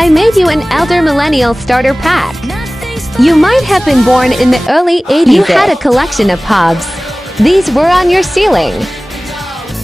I made you an Elder Millennial Starter Pack. You might have been born in the early 80s. You had a collection of pogs. These were on your ceiling.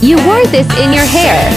You wore this in your hair.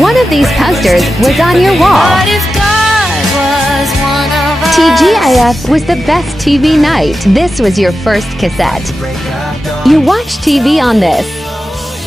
One of these posters was on your wall. What if God was one of us? TGIF was the best TV night. This was your first cassette. You watched TV on this.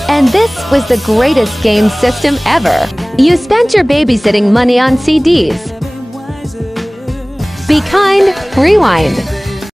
And this was the greatest game system ever. You spent your babysitting money on CDs. Be kind, rewind.